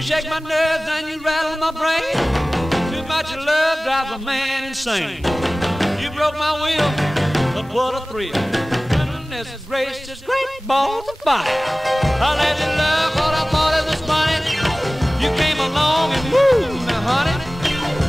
You shake my nerves and you rattle my brain. Too much love drives a man insane. You broke my will, but what a thrill. Goodness gracious, great balls of fire. I let you love what I thought it was funny. You came along and woo, now honey,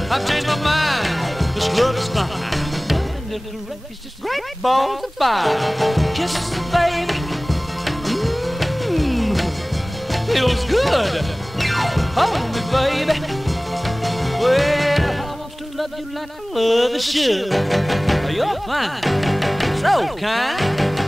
I've changed my mind. This love is fine. Goodness gracious, great balls of fire. Kisses, like I love a should. You're fine, so kind.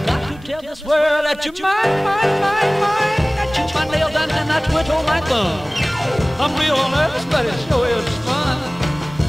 Got to tell this world that you're mine, mine, mine, mine. I chew my nails and I twiddle my thumb. I'm real nervous, but it sure is fun.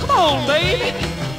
Come on, baby.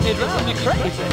It drives me crazy.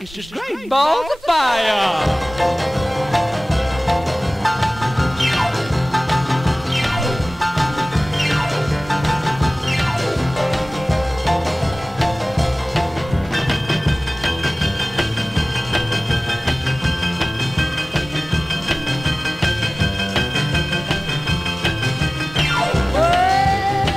It's just great balls of fire.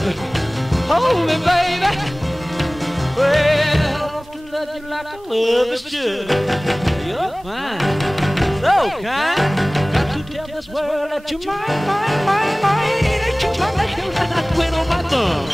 Good. Hold me, baby. Well, I to love you like I love is should. You're fine, so kind. Got to tell this world that you're mine, mine, mine, mine. That you're my nails and I twiddle my thumb.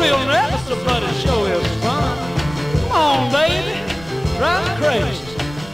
Real nervous, but it sure is fun. Come on, baby. Drive crazy.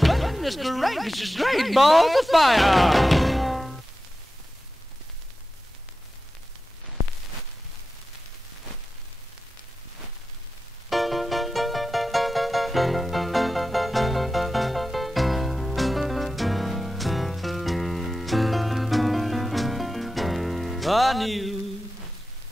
Goodness gracious, great balls of fire.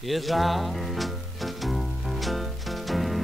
Is out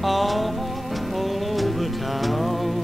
all over town.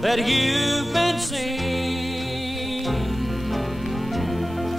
That you've been seen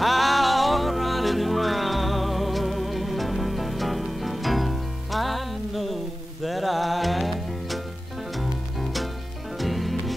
out running around. I know that I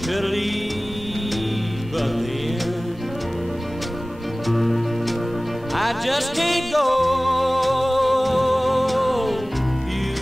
should leave, but then I just can't go. You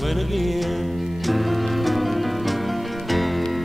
win again.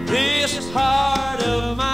This heart of mine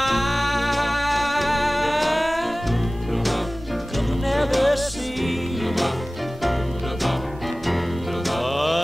could never see what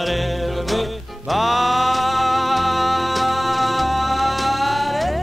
everybody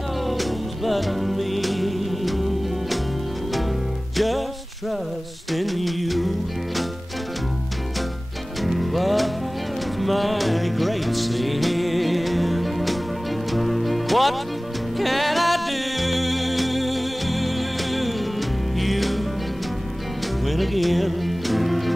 knows but me. What can I do? You win again.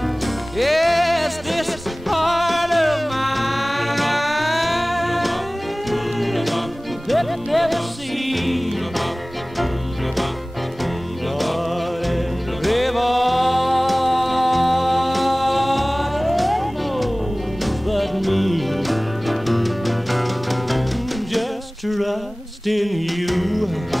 In you